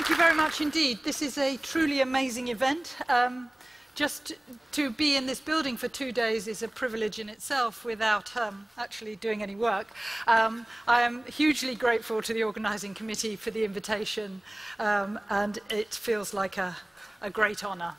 thank you very much indeed. This is a truly amazing event. Um, just to be in this building for two days is a privilege in itself without um, actually doing any work. Um, I am hugely grateful to the organising committee for the invitation um, and it feels like a, a great honour.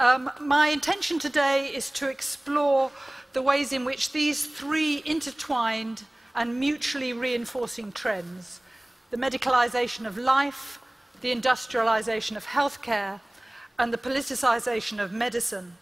Um, my intention today is to explore the ways in which these three intertwined and mutually reinforcing trends, the medicalisation of life, the industrialisation of healthcare, and the politicisation of medicine,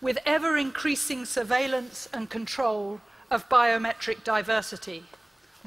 with ever increasing surveillance and control of biometric diversity,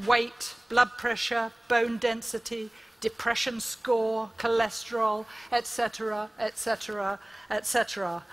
weight, blood pressure, bone density, depression score, cholesterol, etc., etc., etc.,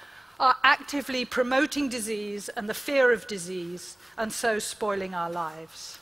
are actively promoting disease and the fear of disease, and so spoiling our lives.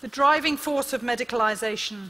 The driving force of medicalisation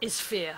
is fear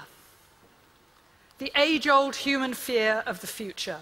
the age old human fear of the future.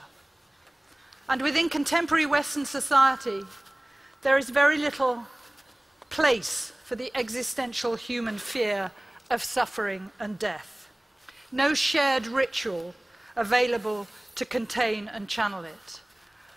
And within contemporary Western society, there is very little place for the existential human fear of suffering and death. No shared ritual available to contain and channel it.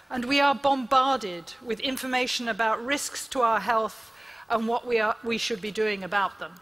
And we are bombarded with information about risks to our health and what we, are, we should be doing about them.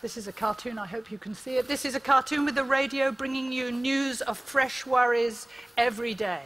This is a cartoon, I hope you can see it. This is a cartoon with the radio bringing you news of fresh worries every day.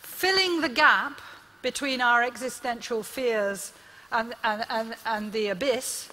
Filling the gap between our existential fears and, and, and, and the abyss,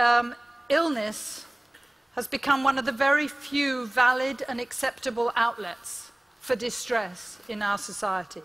um, illness has become one of the very few valid and acceptable outlets for distress in our society.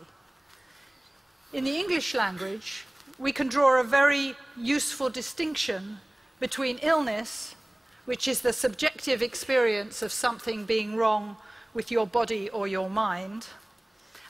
In the English language, we can draw a very useful distinction between illness, which is the subjective experience of something being wrong with your body or your mind,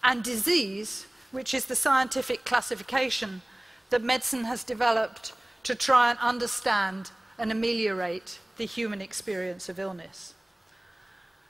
and disease, which is the scientific classification that medicine has developed to try and understand and ameliorate the human experience of illness.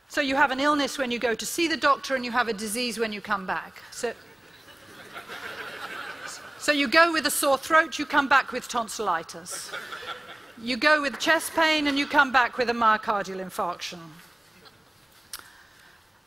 So you have an illness when you go to see the doctor and you have a disease when you come back. So so you go with a sore throat, you come back with tonsillitis. You go with chest pain and you come back with a myocardial infarction.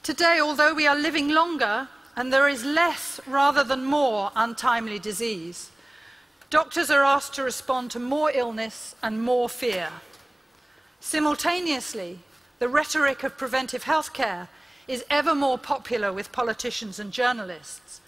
Today, although we are living longer and there is less rather than more untimely disease, doctors are asked to respond to more illness and more fear. Simultaneously, the rhetoric of preventive health care is ever more popular with politicians and journalists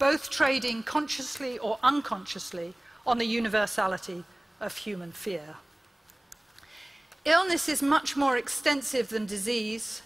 both trading consciously or unconsciously on the universality of human fear. Illness is much more extensive than disease,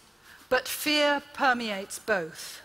but fear permeates both.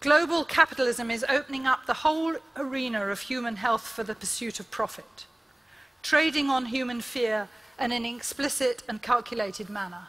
Global capitalism is opening up the whole arena of human health for the pursuit of profit, trading on human fear in an explicit and calculated manner.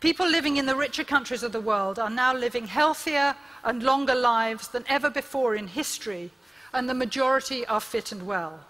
People living in the richer countries of the world are now living healthier and longer lives than ever before in history, and the majority are fit and well.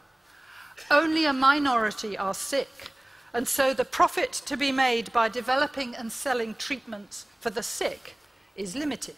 Only a minority are sick, and so the profit to be made by developing and selling treatments for the sick is limited.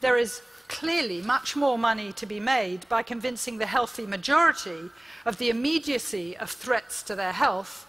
There is clearly much more money to be made by convincing the healthy majority of the immediacy of threats to their health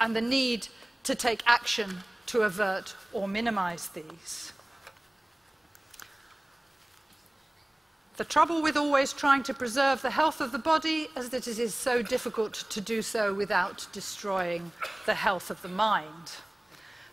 and the need to take action to avert or minimize these. The trouble with always trying to preserve the health of the body is that it is so difficult to do so without destroying the health of the mind.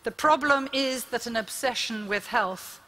The problem is that an obsession with health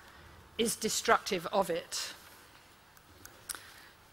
is destructive of it.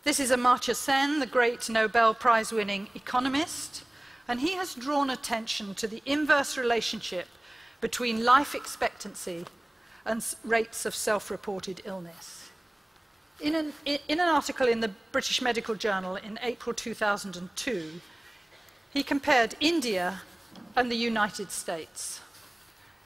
This is Amartya Sen, the great Nobel Prize winning economist, and he has drawn attention to the inverse relationship between life expectancy and rates of self-reported illness. In an, in an, article in the British Medical Journal in April 2002, he compared India and the United States.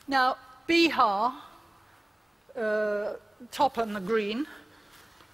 Now, Bihar, uh, top on the green,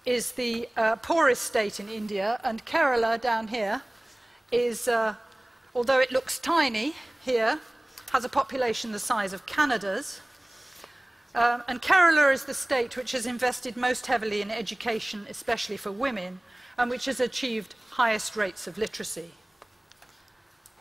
is the uh, poorest state in India, and Kerala down here is, uh, although it looks tiny here, has a population the size of Canada's. Um, and Kerala is the state which has invested most heavily in education, especially for women, and which has achieved highest rates of literacy.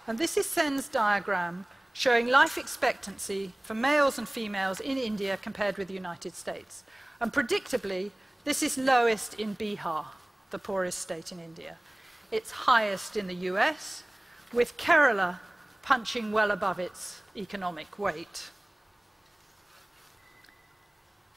And this is Sen's diagram showing life expectancy for males and females in India compared with the United States. And predictably, this is lowest in Bihar, the poorest state in India. It's highest in the US, with Kerala punching well above its economic weight.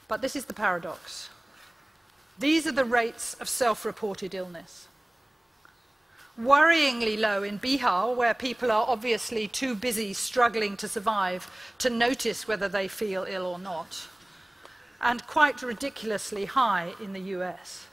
But this is the paradox. These are the rates of self-reported illness. Worryingly low in Bihar, where people are obviously too busy struggling to survive to notice whether they feel ill or not. And quite ridiculously high in the US.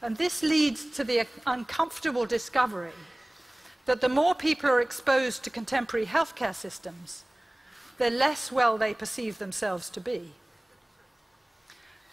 And this leads to the uncomfortable discovery that the more people are exposed to contemporary healthcare systems, the less well they perceive themselves to be.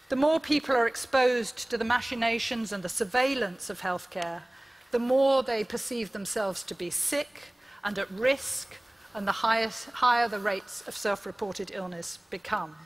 The more people are exposed to the machinations and the surveillance of healthcare, the more they perceive themselves to be sick and at risk, and the highest, higher the rates of self-reported illness become.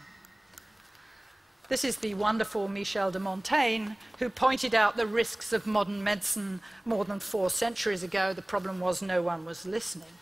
This is the wonderful Michel de Montaigne, who pointed out the risks of modern medicine more than four centuries ago. The problem was no one was listening.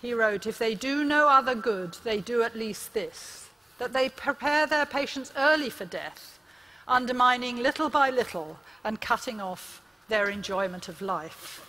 He wrote, If they do no other good, they do at least this that they prepare their patients early for death, undermining little by little and cutting off their enjoyment of life.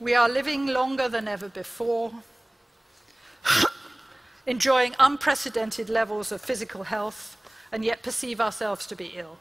We are living longer than ever before, enjoying unprecedented levels of physical health, and yet perceive ourselves to be ill.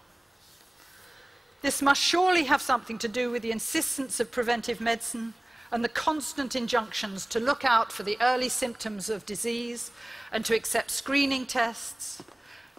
This must surely have something to do with the insistence of preventive medicine and the constant injunctions to look out for the early symptoms of disease and to accept screening tests.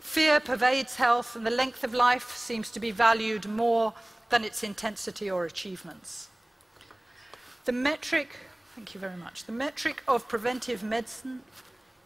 Fear pervades health, and the length of life seems to be valued more than its intensity or achievements. The metric, thank you very much, the metric of preventive medicine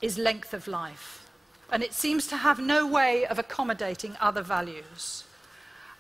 is length of life, and it seems to have no way of accommodating other values.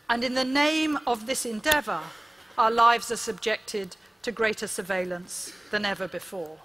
And in the name of this endeavour, our lives are subjected to greater surveillance than ever before.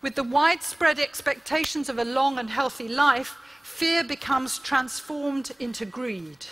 With the widespread expectations of a long and healthy life, fear becomes transformed into greed.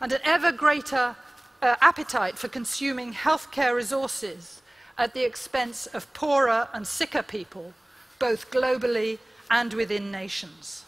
And an ever greater uh, appetite for consuming healthcare resources at the expense of poorer and sicker people, both globally and within nations.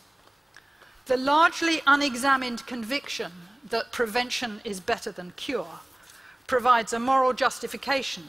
The largely unexamined conviction that prevention is better than cure provides a moral justification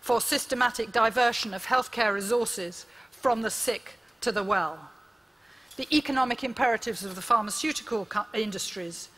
for systematic diversion of healthcare resources from the sick to the well. The economic imperatives of the pharmaceutical industries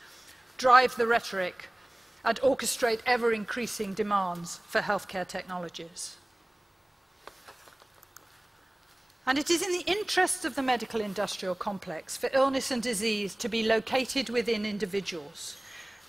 drive the rhetoric and orchestrate ever increasing demands for healthcare technologies. And it is in the interests of the medical industrial complex for illness and disease to be located within individuals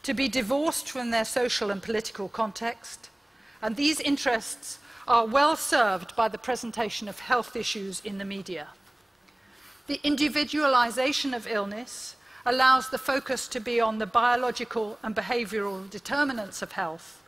to be divorced from their social and political context, and these interests are well served by the presentation of health issues in the media. The individualization of illness allows the focus to be on the biological and behavioral determinants of health,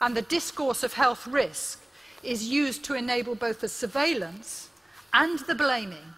and the discourse of health risk is used to enable both the surveillance and the blaming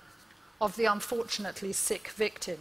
of the unfortunately sick victim.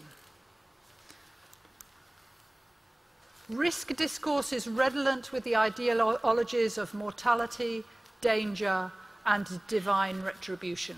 Risk discourse is redolent with the ideologies of mortality, danger, and divine retribution.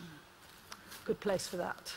Good place for that.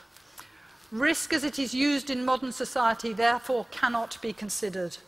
Risk as it is used in modern society therefore cannot be considered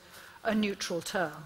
a neutral term.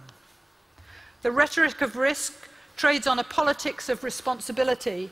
The rhetoric of risk trades on a politics of responsibility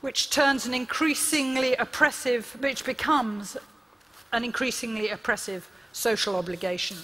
which turns an increasingly oppressive, which becomes an increasingly oppressive social obligation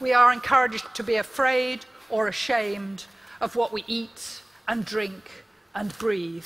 we are encouraged to be afraid or ashamed of what we eat and drink and breathe,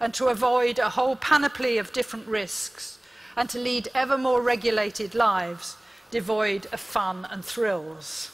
and to avoid a whole panoply of different risks, and to lead ever more regulated lives devoid of fun and thrills.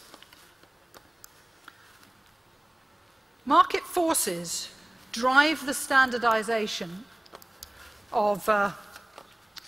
Market forces drive the standardization of uh,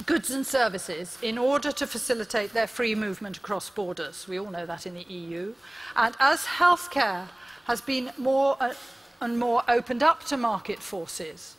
goods and services in order to facilitate their free movement across borders. We all know that in the EU. And as healthcare has been more uh, and more opened up to market forces,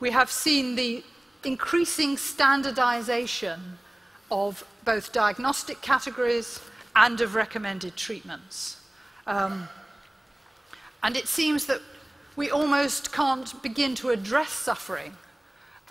we have seen the increasing standardization of both diagnostic categories and of recommended treatments. Um, and it seems that we almost can't begin to address suffering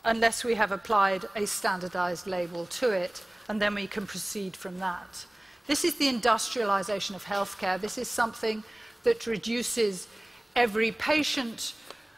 unless we have applied a standardized label to it, and then we can proceed from that. This is the industrialization of healthcare. This is something that reduces every patient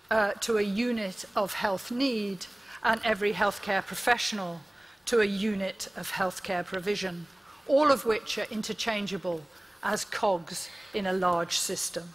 uh, to a unit of health need and every healthcare professional to a unit of healthcare provision, all of which are interchangeable as cogs in a large system.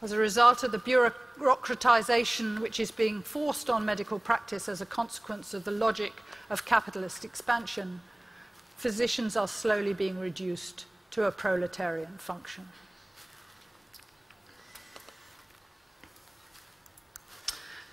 As a result of the bureaucratization which is being forced on medical practice as a consequence of the logic of capitalist expansion, physicians are slowly being reduced to a proletarian function.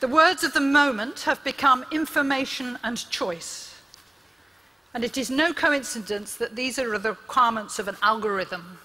The words of the moment have become information and choice. And it is no coincidence that these are the requirements of an algorithm.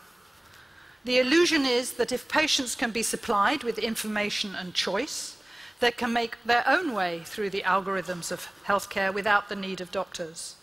The illusion is that if patients can be supplied with information and choice, they can make their own way through the algorithms of healthcare without the need of doctors.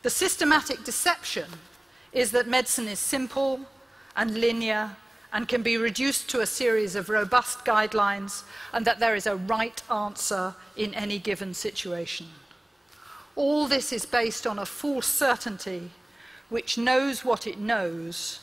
The systematic deception is that medicine is simple and linear and can be reduced to a series of robust guidelines and that there is a right answer in any given situation. All this is based on a false certainty which knows what it knows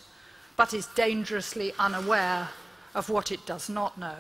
but is dangerously unaware of what it does not know.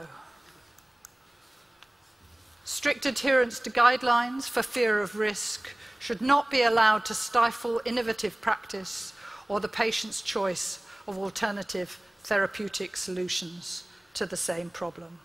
Strict adherence to guidelines for fear of risk should not be allowed to stifle innovative practice or the patient's choice of alternative therapeutic solutions to the same problem.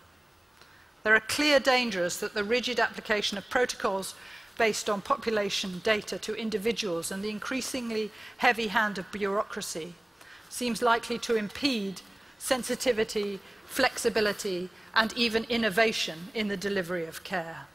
There are clear dangers that the rigid application of protocols based on population data to individuals and the increasingly heavy hand of bureaucracy seems likely to impede sensitivity, flexibility, and even innovation in the delivery of care.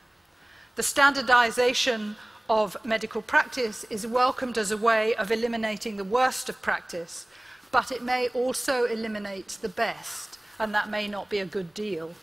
The standardization of medical practice is welcomed as a way of eliminating the worst of practice but it may also eliminate the best, and that may not be a good deal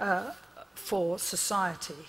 uh, for society.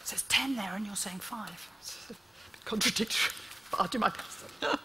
It says 10 there, and you're saying 5. It's contradictory. I'll do my best.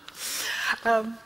um,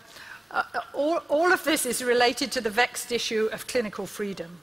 uh, all, all of this is related to the vexed issue of clinical freedom.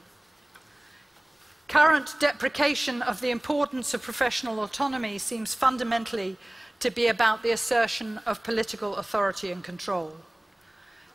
Current deprecation of the importance of professional autonomy seems fundamentally to be about the assertion of political authority and control.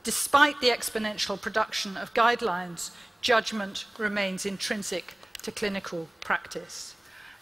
Despite the exponential production of guidelines, judgment remains intrinsic to clinical practice.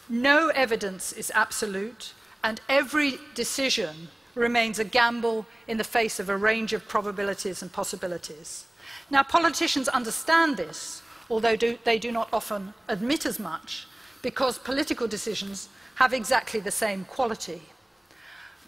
No evidence is absolute, and every decision remains a gamble in the face of a range of probabilities and possibilities. Now, politicians understand this, although do, they do not often admit as much, because political decisions have exactly the same quality.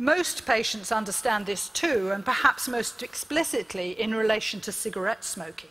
Most patients understand this too, and perhaps most explicitly in relation to cigarette smoking.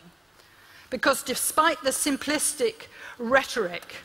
Because despite the simplistic rhetoric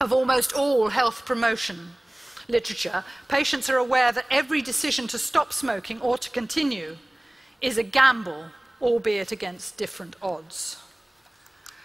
of almost all health promotion literature, patients are aware that every decision to stop smoking or to continue is a gamble, albeit against different odds.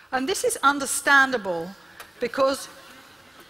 And this is understandable because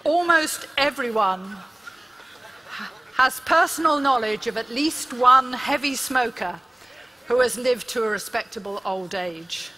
almost everyone has personal knowledge of at least one heavy smoker who has lived to a respectable old age.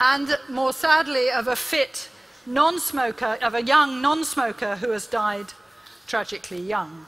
And more sadly, of a fit non smoker, of a young non smoker who has died tragically young.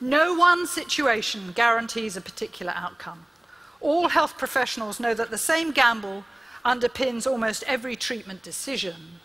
No one situation guarantees a particular outcome. All health professionals know that the same gamble underpins almost every treatment decision.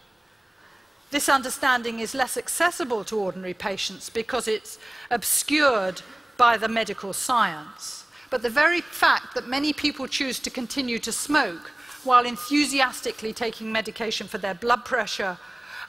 This understanding is less accessible to ordinary patients because it's obscured by the medical science. But the very fact that many people choose to continue to smoke while enthusiastically taking medication for their blood pressure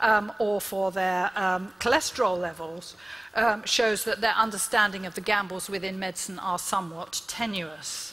um, or for their um, cholesterol levels um, shows that their understanding of the gambles within medicine are somewhat tenuous.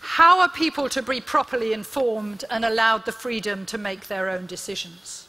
How are people to be properly informed and allowed the freedom to make their own decisions?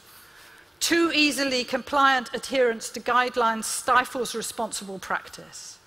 Too easily compliant adherence to guidelines stifles responsible practice.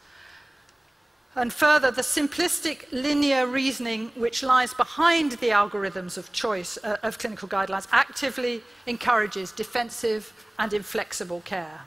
And further, the simplistic linear reasoning which lies behind the algorithms of choice uh, of clinical guidelines actively encourages defensive and inflexible care.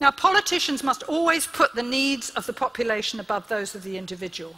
Now, politicians must always put the needs of the population above those of the individual.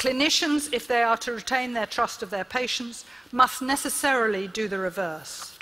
Clinicians, if they are to retain their trust of their patients, must necessarily do the reverse.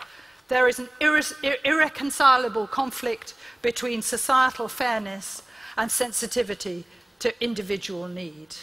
There is an irre irreconcilable conflict between societal fairness and sensitivity to individual need.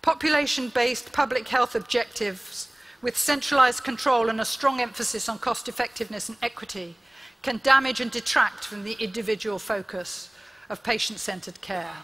Population-based public health objectives with centralized control and a strong emphasis on cost effectiveness and equity can damage and detract from the individual focus of patient-centered care.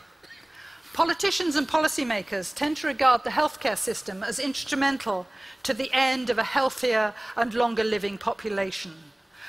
Politicians and policymakers tend to regard the healthcare system as instrumental to the end of a healthier and longer living population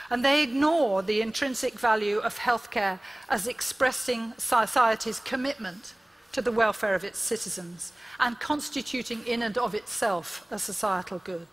and they ignore the intrinsic value of healthcare as expressing society's commitment to the welfare of its citizens and constituting in and of itself a societal good.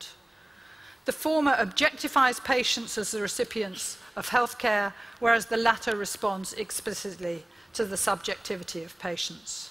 The former objectifies patients as the recipients of healthcare, whereas the latter responds explicitly to the subjectivity of patients.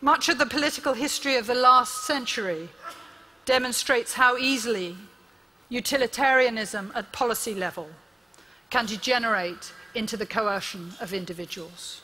Much of the political history of the last century demonstrates how easily utilitarianism at policy level can degenerate into the coercion of individuals.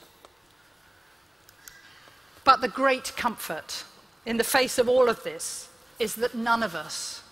But the great comfort in the face of all of this is that none of us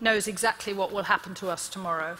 knows exactly what will happen to us tomorrow,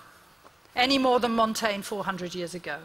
any more than Montaigne 400 years ago.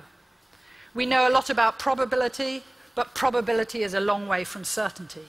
We know a lot about probability, but probability is a long way from certainty.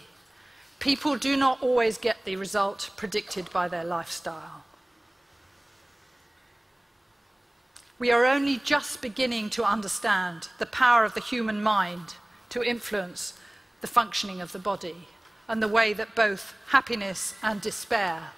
People do not always get the result predicted by their lifestyle. we are only just beginning to understand the power of the human mind to influence the functioning of the body and the way that both happiness and despair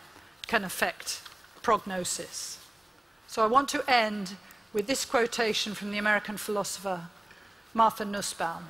can affect prognosis. So I want to end with this quotation from the American philosopher Martha Nussbaum.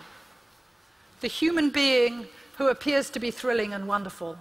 The human being who appears to be thrilling and wonderful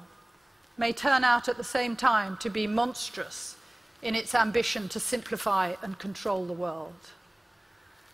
may turn out at the same time to be monstrous in its ambition to simplify and control the world.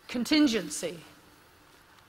Contingency,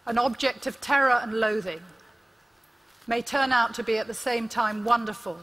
an object of terror and loathing, may turn out to be at the same time wonderful,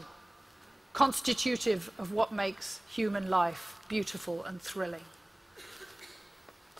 constitutive of what makes human life beautiful and thrilling.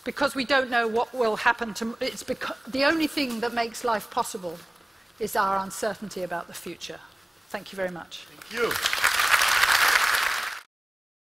Because we don't know what will happen to it's because the only thing that makes life possible is our uncertainty about the future. Thank you very much. Thank you.